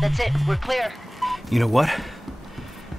That's it. We're clear. You know what?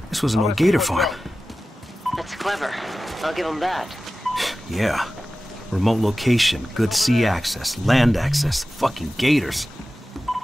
This was an old gator farm. That's clever. I'll give them that. yeah. Remote location, good sea access, land access, fucking gators.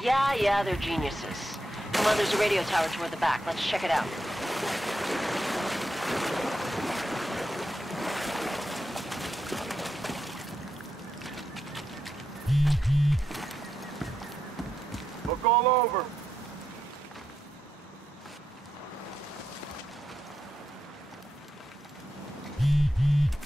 Yeah, yeah, they're geniuses. Come on, there's a radio tower toward the back. Let's check it out. Look all over.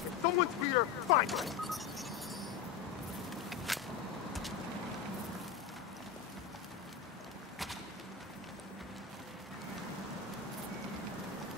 If someone's here, find them.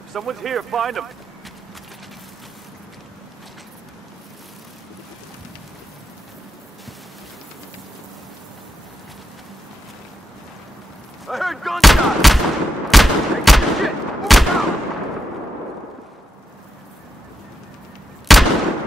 If someone's here, find them. I heard gunshots! Hey, shit! Move out!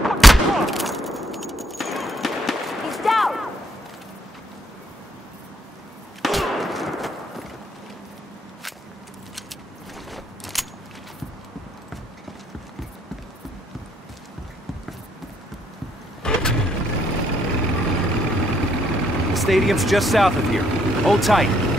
What the fuck? He's down! The stadium's just south of here. Hold tight.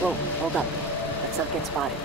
Whoa, hold up. Let's not get spotted.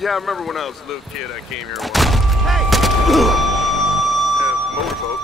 Yeah, I remember when I was a little kid, I came here once. Hey! yeah, it was a motorboat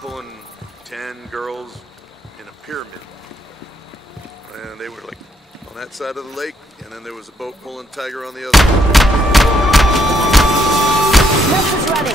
pulling 10 girls in a pyramid. And they were like on that side of the lake, and then there was a boat pulling Tiger on the other. Nurse is running!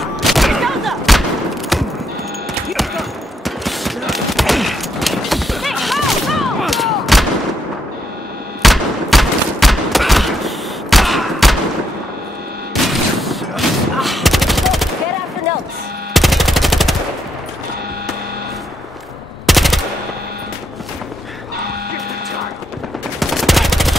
Get out the notes!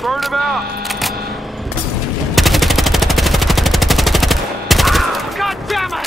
Burn him out! God damn it!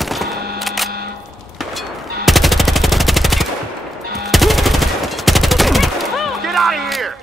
Get out of here!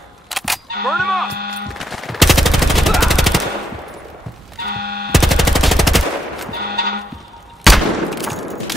Burn him up!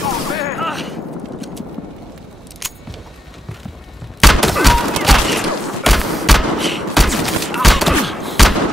Oh, man!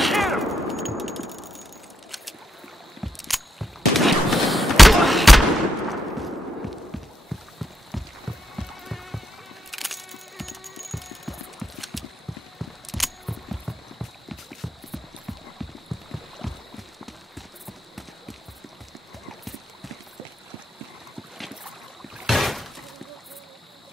Hit him!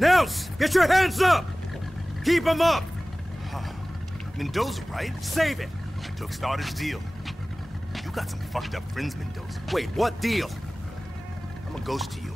Nels, get your hands up! Keep them up! Mendoza, right? Save it! I Took Stoddard's deal. You got some fucked up friends, Mendoza. Wait, what deal? I'm a ghost to you.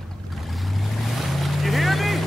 You hear me?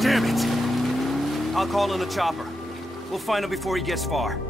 Damn it! I'll call in a chopper. We'll find him before he gets far.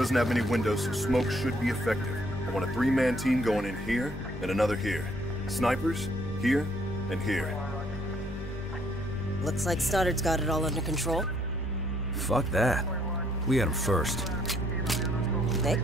Doesn't have many windows, so smoke should be effective. I want a three-man team going in here and another here. Snipers, here and here. Looks like Stoddard's got it all under control. Fuck that. We had him first. Nick?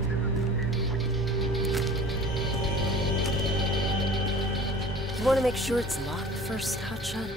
You want to make sure it's locked first, Hotshot?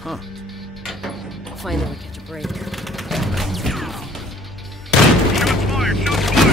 Huh. Finally we catch a break.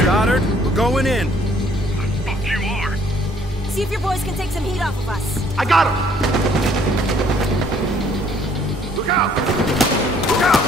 Stoddard, we're going in. You are. See if your boys can take some heat off of us. I got him! Look out! Look out!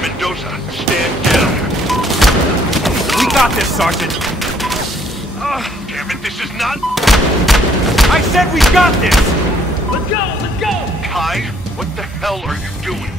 Mendoza, stand down. We got this, Sergeant. Ah, damn it, this is not... I said we got this! Let's go, let's go! Khai, what the hell are you doing?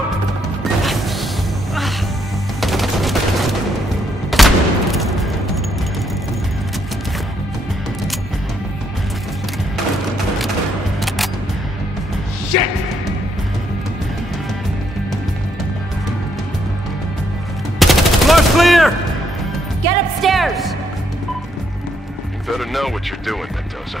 What you're doing, Mendoza.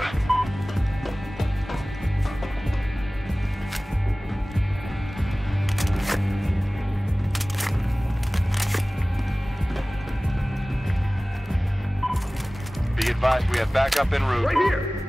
Be advised, we have backup en route. Right here!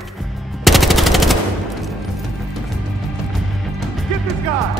Get this guy!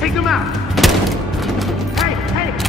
Take them out! Hey, hey!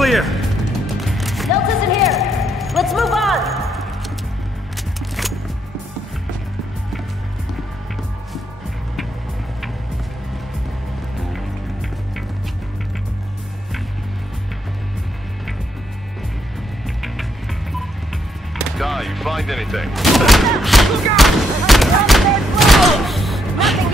Clear. Delta's in here. Let's move on.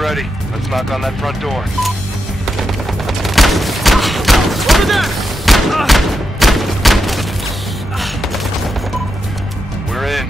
Ready. Let's knock on that front door. Over there! We're in.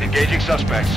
Engaging suspects.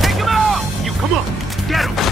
Take him out! You come on! Get him! Get him!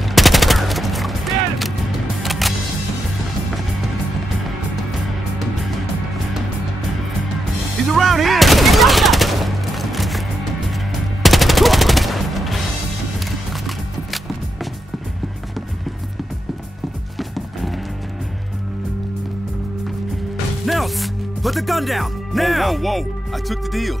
Nels! Put the gun down! Now! Whoa, whoa, whoa. I took the deal.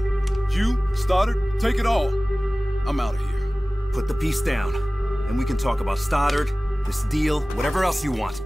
You, Stoddard, take it all. I'm out of here. Put the piece down, and we can talk about Stoddard, this deal, whatever else you want.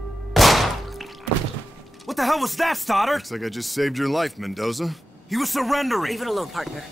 What the hell was that, Stoddard? Looks like I just saved your life, Mendoza. He was surrendering! Leave it alone, partner.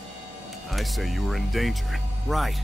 I say you were in danger. Right.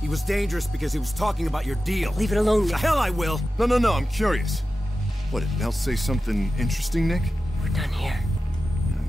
He was dangerous because he was talking about your deal. Leave it alone, The hell I will! No, no, no, I'm curious. What, did Nell say something interesting, Nick? We're done here.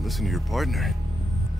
Listen to your partner.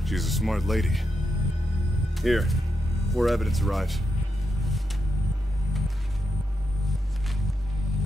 She's a smart lady. Here, before evidence arrives.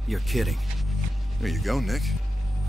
You're kidding. There you go, Nick.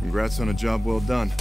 Congrats on a job well done.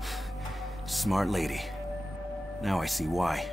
Smart lady. Now I see why.